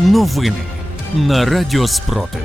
Новини на Радіо Спротив.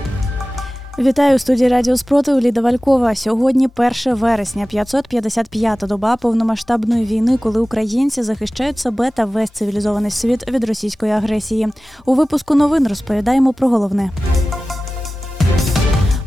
Вітаю у студії Радіо Спротив Ліда Валькова. Сьогодні 1 вересня, 555-та доба повномасштабної війни, коли українці захищають себе та весь цивілізований світ від російської агресії. У випуску новин розповідаємо про головне.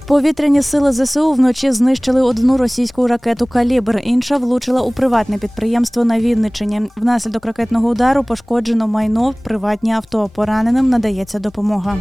Повітряні сили ЗСУ вночі знищили одну російську ракету Калібр. Інша влучила у приватне підприємство на Вінниччині. Внаслідок ракетного удару пошкоджено майно, приватні авто. Пораненим надається допомога.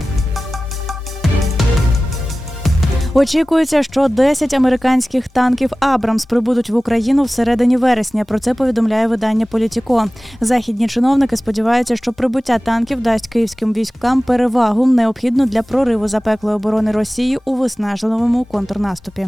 Очікується, що 10 американських танків Абрамс прибудуть в Україну всередині вересня. Про це повідомляє видання Політіко. Західні чиновники сподіваються, що прибуття танків дасть київським військам перевагу необхідну для прориву запеклої оборони Росії у виснажливому контрнаступі.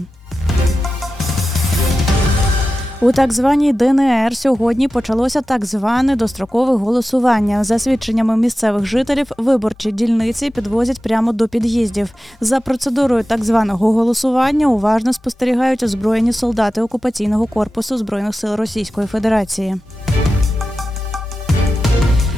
У так званій ДНР сьогодні почалося так зване дострокове голосування. За свідченнями місцевих жителів, виборчі дільниці підвозять прямо до під'їздів. За процедурою так званого голосування уважно спостерігають озброєні солдати окупаційного корпусу збройних сил Російської Федерації.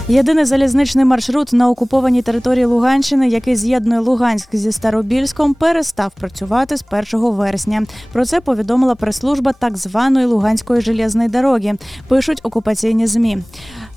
Єдиний залізничний маршрут на окупованій території Луганщини, який з'єднує Луганськ зі Старобільськом, перестав працювати з 1 вересня. Про це повідомила прес-служба так званої Луганської железної дороги. Пишуть окупаційні змі.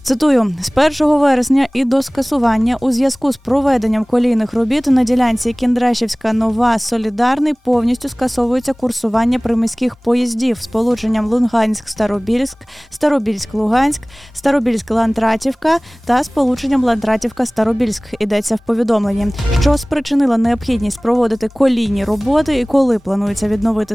Цитую з 1 вересня і до скасування у зв'язку з проведенням колійних робіт на ділянці Кіндрашівська нова Солідарний повністю скасовується курсування приміських поїздів з полученням Луганськ-Старобільськ, Старобільськ-Луганськ, Старобільськ-Лантратівка та сполученням Ландратівка Старобільськ Йдеться в повідомленні, що спричинила необхідність проводити колійні роботи і коли планується відновити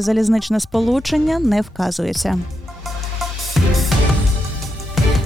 залізничне сполучення, не вказується.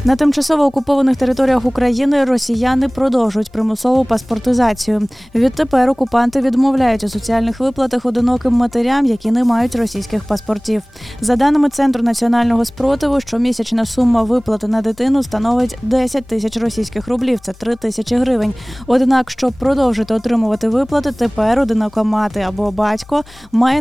На тимчасово окупованих територіях України росіяни продовжують примусову паспортизацію. Відтепер окупанти відмовляють у соціальних виплатах одиноким матерям, які не мають російських паспортів. За даними центру національного спротиву, щомісячна сума виплати на дитину становить 10 тисяч російських рублів. Це 3 тисячі гривень. Однак, щоб продовжити отримувати виплати, тепер одинока мати або батько має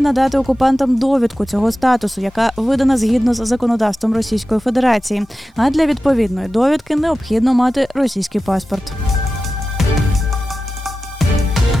надати окупантам довідку цього статусу, яка видана згідно з законодавством Російської Федерації. А для відповідь відповідної довідки необхідно мати російський паспорт.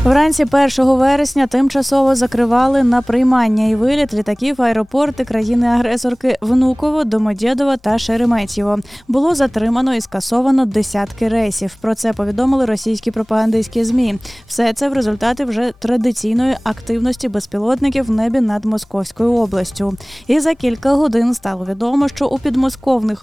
Вранці 1 вересня тимчасово закривали на приймання і виліт літаків аеропорти країни-агресорки Внуково, Домодєдово та Шереметьєво. Було затримано і скасовано десятки рейсів. Про це повідомили російські пропагандистські змі. Все це в результаті вже традиційної активності безпілотників в небі над Московською областю. І за кілька годин стало відомо, що у підмосковних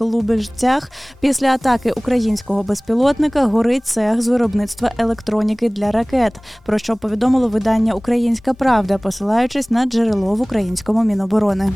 Лубежцях після атаки українського безпілотника горить цех з виробництва електроніки для ракет. Про що повідомило видання Українська Правда, посилаючись на джерело в українському міноборони.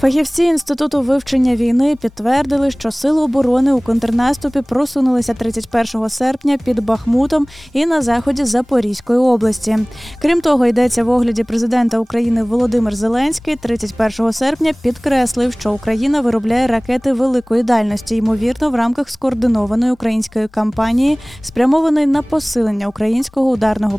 Фахівці інституту вивчення війни підтвердили, що сили оборони у контрнаступі просунулися 31 серпня під Бахмутом і на заході Запорізької області. Крім того, йдеться в огляді президента України Володимир Зеленський 31 серпня підкреслив, що Україна виробляє ракети великої дальності, ймовірно, в рамках скоординованої української кампанії, спрямованої на посилення українського ударного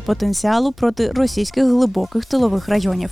потенціалу проти російських глибоких тилових районів.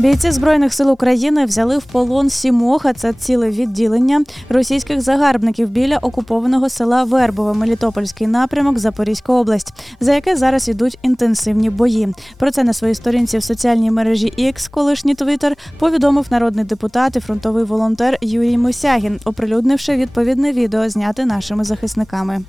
Бійці збройних сил України взяли в полон сімох, а це ціле відділення російських загарбників біля окупованого села Вербове, Мелітопольський напрямок, Запорізька область, за яке зараз ідуть інтенсивні бої. Про це на своїй сторінці в соціальній мережі X, колишній Твіттер, повідомив народний депутат і фронтовий волонтер Юрій Мусягін, оприлюднивши відповідне відео, зняте нашими захисниками.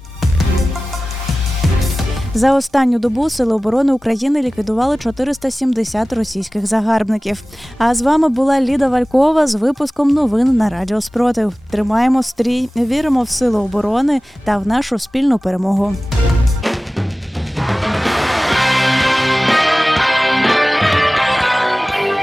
За останню добу Сили оборони України ліквідували 470 російських загарбників. А з вами була Ліда Валькова з випуском новин на Радіо Спротив. Тримаємо стрій, віримо в сили оборони та в нашу спільну перемогу.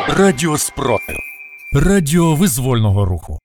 Радіо Спротив. Радіо визвольного руху.